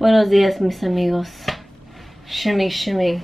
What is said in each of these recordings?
Buenos dias, mis amigos. Shimmy, shimmy.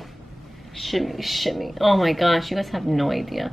Shimmy, shimmy. Oh my gosh, you guys have no idea.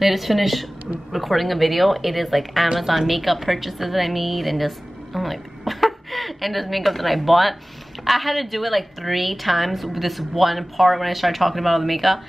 I just finished recording a video. It is like Amazon makeup purchases that I made and just, oh I'm like, and this makeup that I bought. I had to do it like three times with this one part when I started talking about all the makeup.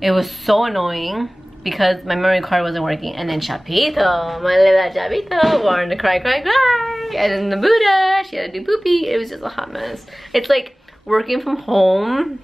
It was so annoying because my memory card wasn't working. And then Chapito, my little Chapito, wanted to cry, cry, cry. And then the Buddha, she had to do poopy. It was just a hot mess. It's like working from home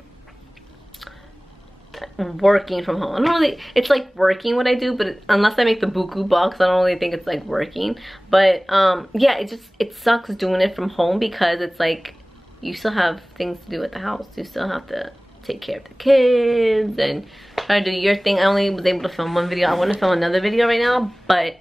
working from home. I don't really, it's like working what I do, but it, unless I make the buku box, I don't really think it's like working. But um, yeah, it just, it sucks doing it from home because it's like, you still have things to do at the house. You still have to take care of the kids and try to do your thing. I only was able to film one video. I want to film another video right now, but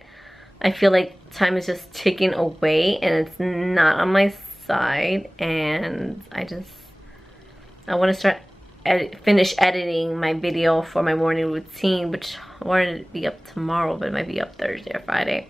I feel like time is just ticking away and it's not on my side and I just, I want to start edit, finish editing my video for my morning routine, which I wanted to be up tomorrow, but it might be up Thursday or Friday.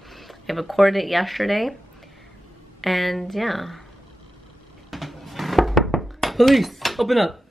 I recorded it yesterday, and yeah. Police, open up.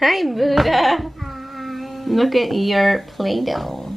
Hi, Buddha. Look at your Play-Doh.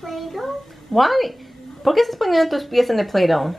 Play-Doh? Why? ¿Por qué estás poniendo tus pies en el Play-Doh?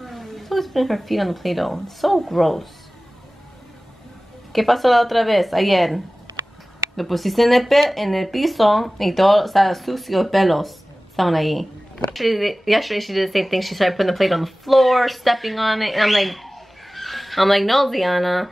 Um, She's always putting her feet on the Play-Doh. So gross. ¿Qué pasó la otra vez, ayer? Lo pusiste en el, en el piso y todo estaba sucio, pelos estaban ahí. Yesterday, yesterday she did the same thing. She started putting the plate on the floor, stepping on it, and I'm like, I'm like, no, Ziana.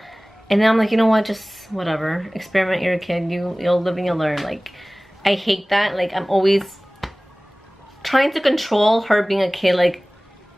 And then I'm like, you know what? Just whatever. Experiment. You're a kid. You you'll live and you'll learn. Like, I hate that. Like, I'm always trying to control her being a kid. Like,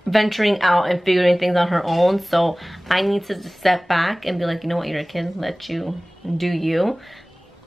venturing out and figuring things on her own. So I need to step back and be like, you know what, you're a kid, let you do you.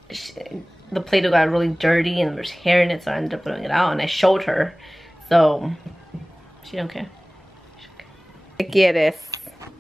She, the Play-Doh got really dirty and there's hair in it, so I ended up throwing it out and I showed her. So she don't care. She don't care. ¿Qué quieres?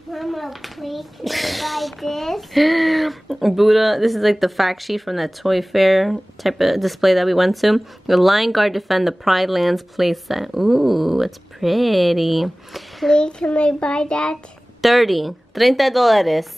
Mama, please can buy this? Buddha, this is like the fact sheet from that toy fair type of display that we went to. The Lion Guard Defend the Pride Lands playset. Ooh, it's pretty. Please can I buy that? 30. 30 dólares.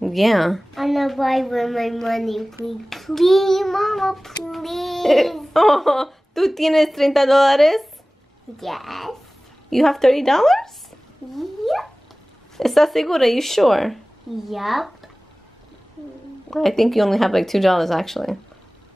Yeah. I'm gonna buy with my money, please. Please, Mama, please. Oh, ¿tú tienes 30 dólares? yes. You have 30 dollars? Yep. ¿Estás segura? Are you sure? Yep. I think you only have like $2 actually.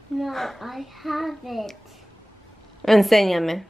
No, I have it. Enséñame.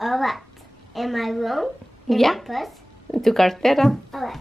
Alright. In my room? In Yeah. my purse? Tu cartera. Alright.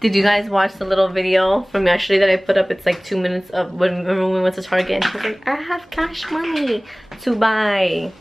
Did you guys watch the little video from yesterday that I put up? It's like two minutes of when, when we went to Target and she was like, I have cash money to buy.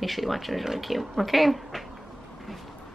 Make sure you watch it, it's really cute. Okay.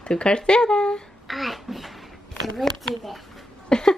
Tu cartera. Alright. So let's do this.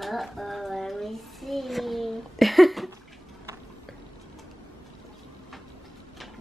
Uh-oh, let me see.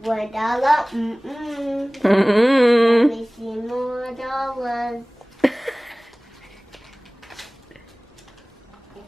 One dollar. Mm-mm. Let Mm-mm. me see more dollars. It's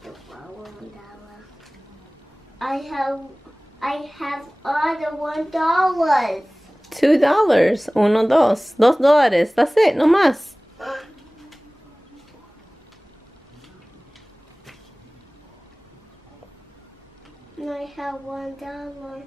a one dollar. I have, I have all the one dollars. Two dollars. Uno, dos. Dos dólares. That's it. No más. I have one dollar.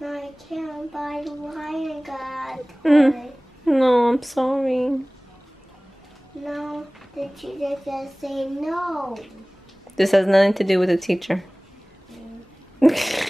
No, I can't buy the lion guard. Mm. No, I'm sorry. No, the teacher just say no. This has nothing to do with the teacher. Hi,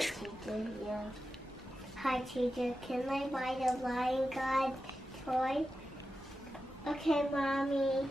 teacher. Can I buy the lion guard toy? Okay, mommy.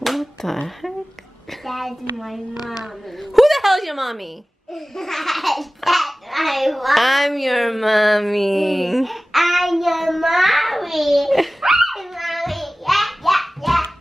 what the heck? That's my mommy. Who the hell's your mommy? That's my mommy. I'm your mommy. I'm your mommy. Hi, mommy. Yeah,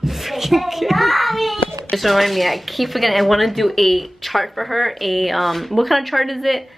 yeah, yeah. Mommy. Just remind me, I keep forgetting. I want to do a chart for her. A um, what kind of chart is it?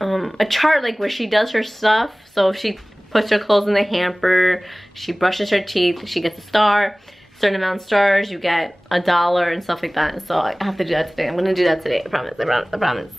Um, a chart like where she does her stuff. So if she puts her clothes in the hamper, she brushes her teeth, she gets a star. Certain amount of stars, you get a dollar and stuff like that. So I have to do that today. I'm gonna do that today. I promise. I promise. I promise.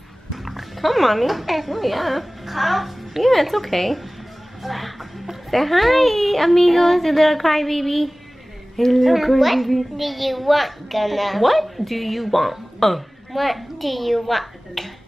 Come, mommy. Oh yeah. Come. Yeah, it's okay. Say hi, amigos, you little crybaby. Hey, little What crybaby. do you want, Gunner? What do you want? Uh. What do you want?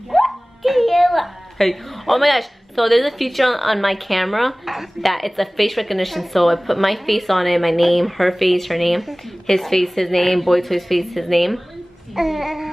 What do you want? Hey, oh my gosh. So there's a feature on, on my camera that it's a face recognition. So I put my face on it, my name, her face, her name, his face, his name, boy toy's face, his name.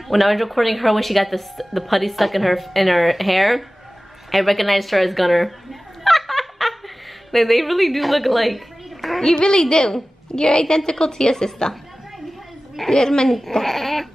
When I was recording her when she got the the putty stuck in her in her hair, I recognized her as Gunner. they, they really do look alike. You really do. You're identical to your sister. Your hermanita.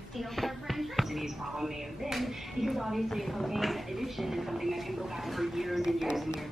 Addiction is something that can go back for years and years and years.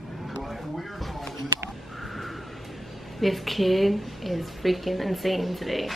This kid is freaking insane today.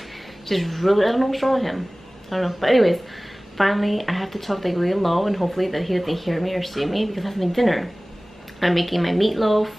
Just really, I don't know what's wrong with him. I don't know. But anyways, finally I have to talk like really low and hopefully that he doesn't hear me or see me because I have to make dinner. I'm making my meatloaf.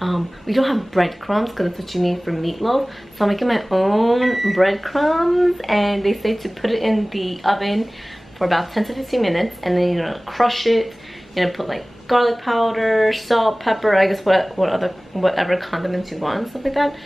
Um, we don't have breadcrumbs because that's what you need for meatloaf. So I'm making my own breadcrumbs and they say to put it in the oven for about 10 to 15 minutes and then you're gonna crush it. Gonna put like garlic powder, salt, pepper, I guess what what other whatever condiments you want, stuff like that.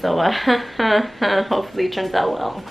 So uh, hopefully it turns out well.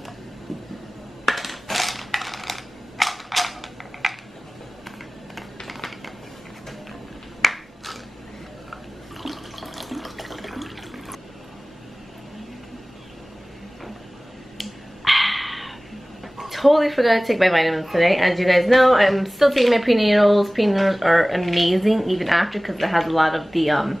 Totally forgot to take my vitamins today. As you guys know, I'm still taking my prenatals. Prenatals are amazing even after because it has a lot of the um,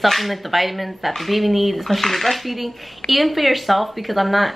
supplements, the vitamins that the baby needs, especially with breastfeeding. Even for yourself because I'm not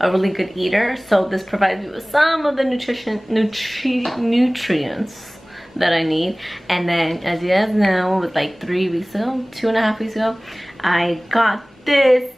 a really good eater. So this provides me with some of the nutrition, nutri nutrients that I need. And then as you guys know, with like three weeks ago, two and a half weeks ago, I got this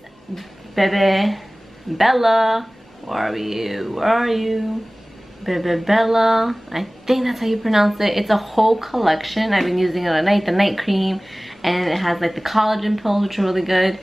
Bebe Bella where are you? Where are you? Bebe Bella. I think that's how you pronounce it. It's a whole collection. I've been using it at night, the night cream. And it has like the collagen pills, which are really good.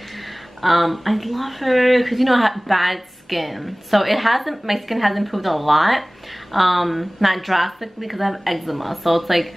Um, I love her because you know I have bad skin. So it hasn't, my skin has improved a lot. Um, not drastically because I have eczema. So it's like,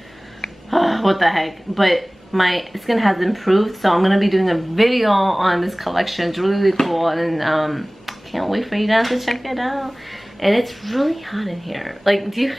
what the heck. But my skin has improved. So I'm going to be doing a video on this collection. It's really, really cool. And um, can't wait for you guys to check it out. And it's really hot in here. Like do you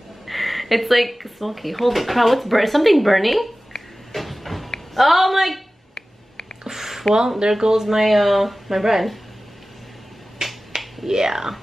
it's like smoky. Holy crap what's burn something burning? Oh my well there goes my uh my bread. Yeah.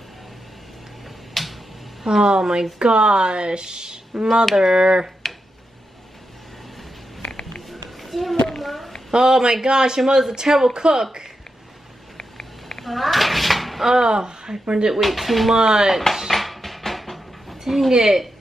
Oh my gosh mother. Oh my gosh your mother's a terrible cook. Huh? Oh, I burned it way too much. Dang it.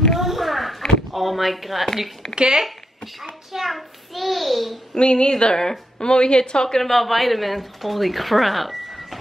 Mama, Oh my god. You okay? I can't see. Me neither. I'm over here talking about vitamins. Holy crap.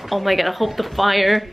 Oh my god, I hope the fire.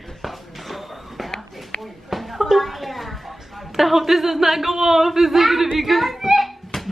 I hope this does not go off. This is gonna be good.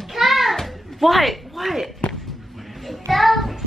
Come. What? What?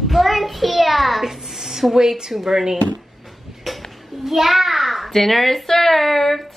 It's burnt here. It's way too burning. Yeah. Dinner is served.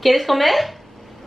¿Quieres comer?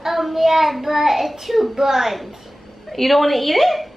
Um, yeah, but it's too burnt. You don't want to eat it?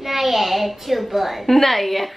Not yet, it's too burnt. Not yet.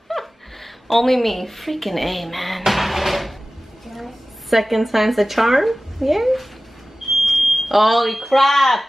Only me. Freaking A, man. Second time's a charm? Yeah. Holy crap!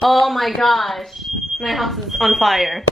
Oh my gosh. My house is on fire.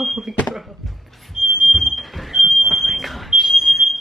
Holy crap. Oh my gosh.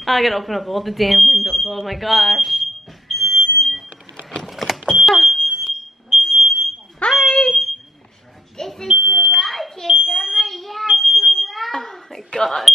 I gotta open up all the damn windows. Oh my gosh. Ah. Hi! This is too loud here, Grandma. Yeah, too loud. Oh my god.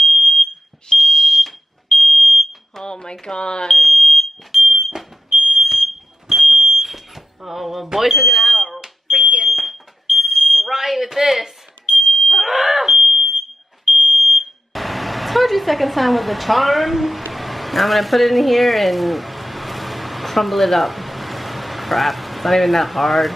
Oh my god. Oh well, boys are gonna have a freaking riot with this. Ah! Told you second time was a charm. I'm gonna put it in here and crumble it up. Crap, it's not even that hard.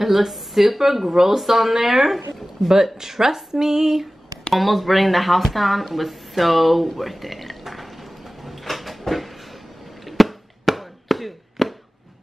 It looks super gross on there, but trust me, almost burning the house down was so worth it.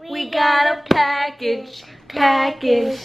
We got a package, package.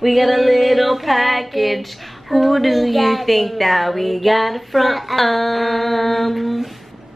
We got a little package. Who do you think that we got it from?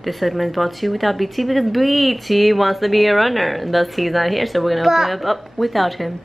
This segment is brought to you without BT because BT wants to be a runner. And thus he's not here, so we're gonna open it up without him.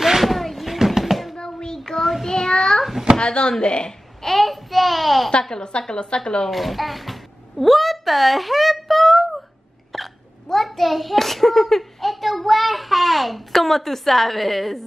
Mama, you remember we go there? ¿A dónde? Ese. Sácalo, sácalo, sácalo. Uh, What the hippo? What the hell? it's a redhead. ¿Cómo tú sabes?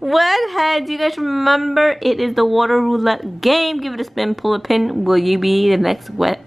Wet head, do you guys remember? It is the water roulette game. Give it a spin, pull a pin. Will you be the next wet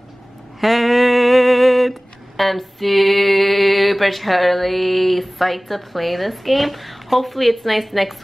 head? I'm super Charlie psyched to play this game. Hopefully it's nice next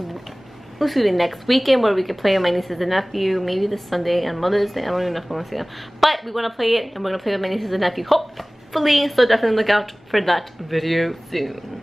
excuse me, next weekend where we can play with my nieces and nephew. Maybe this Sunday and Mother's Day. I don't even know if I want to see them. But we want to play it and we're going to play with my nieces and nephew. Hopefully. So definitely look out for that video soon.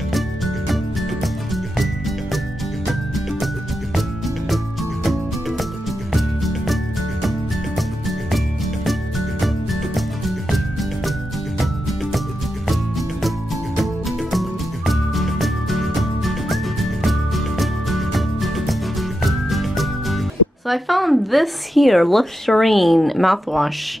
So I found this here, Listerine mouthwash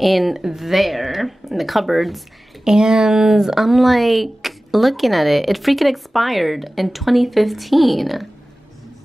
in there, in the cupboards. And I'm like, looking at it, it freaking expired in 2015.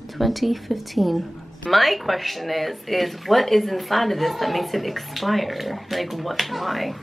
2015. My question is, is what is inside of this that makes it expire? Like what, why?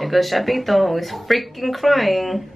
There goes Chapito, he's freaking crying.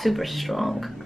Super strong.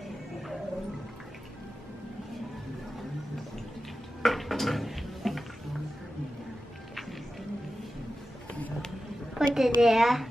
Put it there.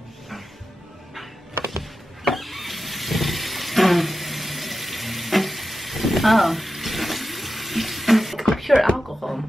Oh. Pure alcohol.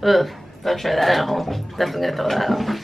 Ugh, don't try that at home. Definitely gonna throw that out.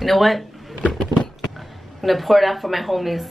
You know what? I'm gonna pour it out for my homies.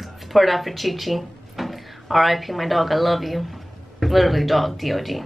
Let's pour it out for Chi Chi. R.I.P. my dog, I love you. Literally dog, D-O-G.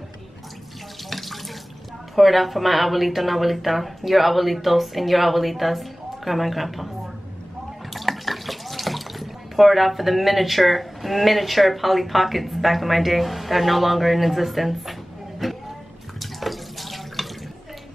Pour it out for my abuelito and abuelita, your abuelitos and your abuelitas, grandma and grandpa. Pour it out for the miniature, miniature Polly Pockets back in my day that are no longer in existence.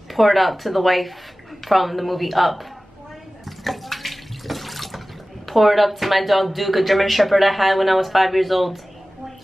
Pour it out to the wife from the movie Up. Pour it up to my dog Duke, a German Shepherd I had when I was five years old.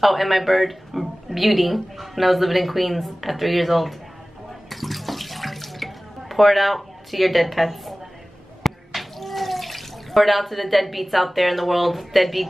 Oh, and my bird, Beauty, when I was living in Queens at three years old. Pour it out to your dead pets. Pour it out to the deadbeats out there in the world. Deadbeat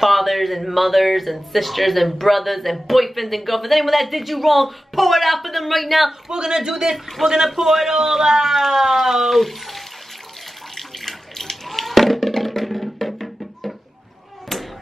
fathers and mothers and sisters and brothers and boyfriends and girlfriends. Anyone that did you wrong, pour it out for them right now. We're gonna do this. We're gonna pour it all out.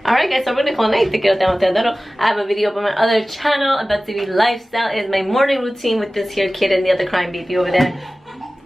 Alright guys, so we're gonna call night to get down with little. I have a video up on my other channel A Betsy V Lifestyle. Is my morning routine with this here kid and the other crying baby over there.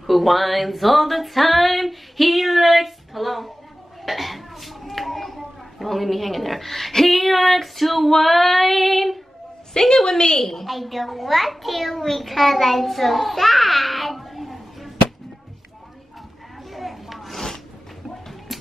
Who whines all the time. He likes hello. Don't leave me hanging there. He likes to whine. Sing it with me. I don't want to because I'm so sad.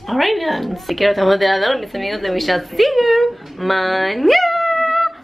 Alright then, si quiero estamos de lado, mis amigos, and we shall see you mañana.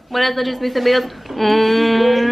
Buenas noches, mis amigos.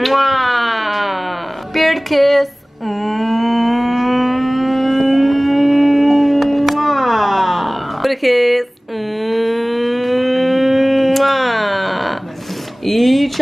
Mwah. Beard kiss.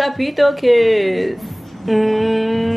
Y chapito kiss. Mm.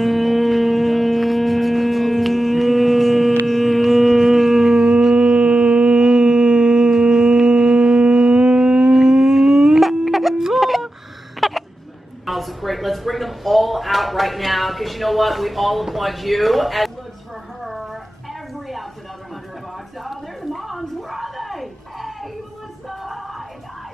Is great. Let's bring them all out right now because you know what? We all applaud you.